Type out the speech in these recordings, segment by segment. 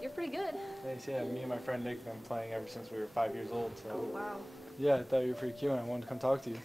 you're pretty good. Thanks. Yeah, me and my friend Nick have been playing ever since we were five years old. So. Oh, wow. yeah, I thought you were pretty cute, and I wanted to come talk to you.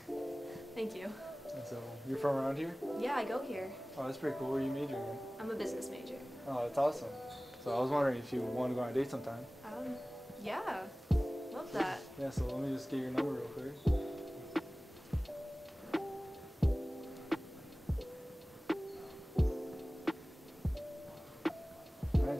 Thank you. And so you're from around here? Yeah, I go here. Oh, that's pretty cool. What are you majoring in? I'm a business major. Oh, that's awesome. So I was wondering if you want to go on a date sometime. Um, yeah, love that. Yeah. So let me just get your number real quick.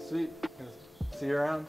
Sweet. See you around.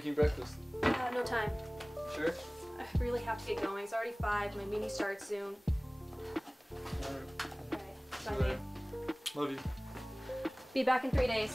Making breakfast. Uh, no time. Sure. I really have to get going. It's already five. My meeting starts soon. Alright. Alright, bye, you later. babe. Love you. Be back in three days.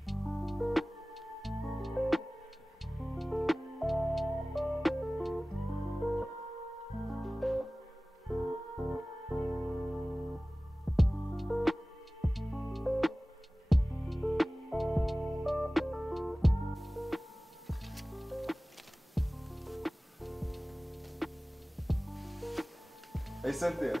Hey, Cynthia.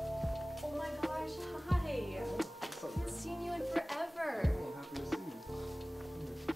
Oh my gosh, hi. What's up, haven't seen you in forever. Oh, happy to see you.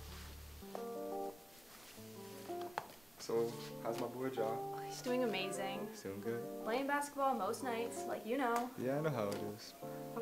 So, how's my boy John? Oh, he's doing amazing. He's doing good. Playing basketball most nights, like you know. Yeah, I know how it is.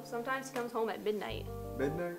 Sometimes he comes home at midnight. Midnight?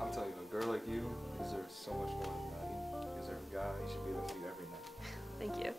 I'm telling you, a girl like you deserves so much more than that. You deserve a guy. You should be with you every night. Thank you.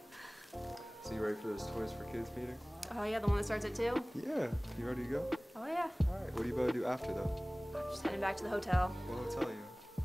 So you ready for those Toys for Kids meeting? Oh yeah, the one that starts at two? Yeah. You ready to go? Oh yeah. Alright. What are you about to do after though? I'm just heading back to the hotel. What hotel you?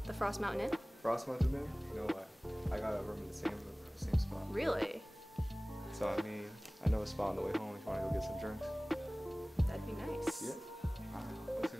The Frost Mountain Inn? Frost Mountain Inn? No way. I got a room in the same same spot. Really? So I mean, I know a spot on the way home if you want to go get some drinks. That'd be nice. Yeah. Alright. Let's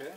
okay?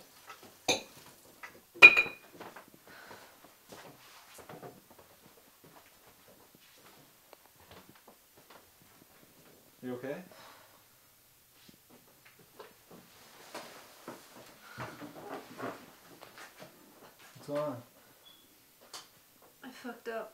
You okay? What's going on? I fucked up.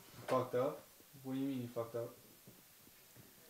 You fucked up? What do you mean you fucked up?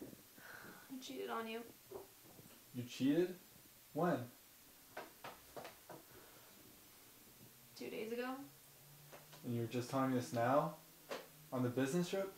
I cheated on you. You cheated? When? Two days ago. And you're just telling me this now? On the business trip?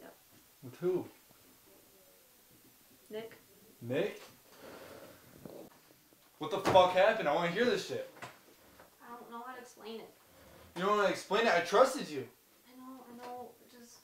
Yep. With who? Nick. Nick? What the fuck happened? I want to hear this shit. I don't know how to explain it. You don't want to explain it? I trusted you. I know, I know. Just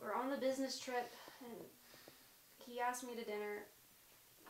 we're on the business trip, and he asked me to dinner.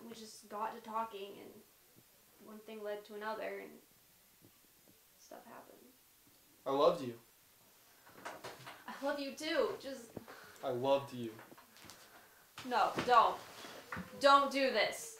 We just got to talking, and one thing led to another, and stuff happened. I loved you. I love you too. Just I loved you. no, don't, don't do this.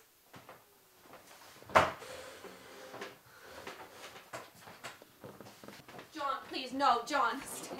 John, please, no, John, stay.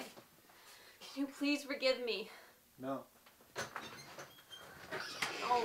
Can you please forgive me? No. Oh.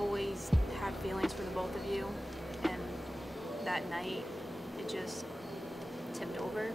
Always had feelings for the both of you, and that night it just tipped over.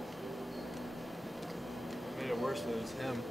Made it worse that it was him.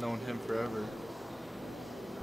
Known him forever.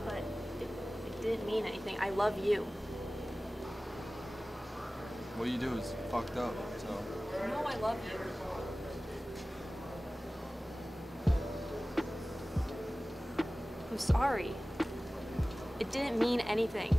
But it, it didn't mean anything. I love you. What you do is fucked up. So know I love you. I'm sorry. It didn't mean anything.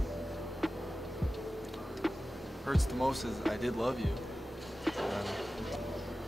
hurts the most is I did love you.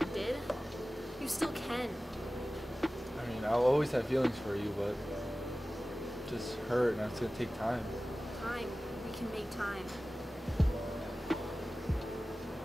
It did? You still can. I mean, I'll always have feelings for you, but just hurt, and it's gonna take time. Time. We can make time.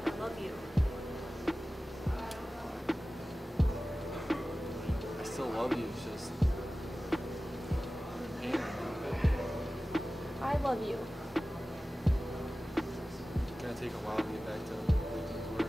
I love you. It's gonna take a while to get back to the way things were.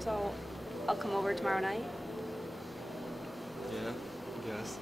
So, I'll come over tomorrow night. Yeah, I guess.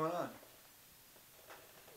Going on?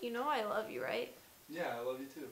You know I love you, right? Yeah, I love you too.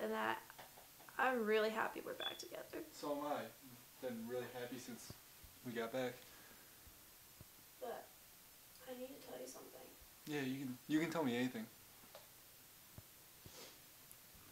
And that I'm really happy we're back together. So am I. Been really happy since we got back. But I need to tell you something. Yeah, you can you can tell me anything.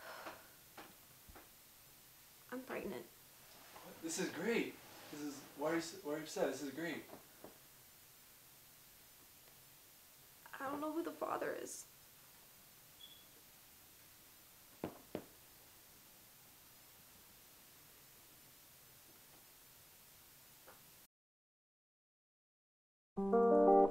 I'm pregnant. This is great. This is why are you, why are you upset? This is great. I don't know who the father is.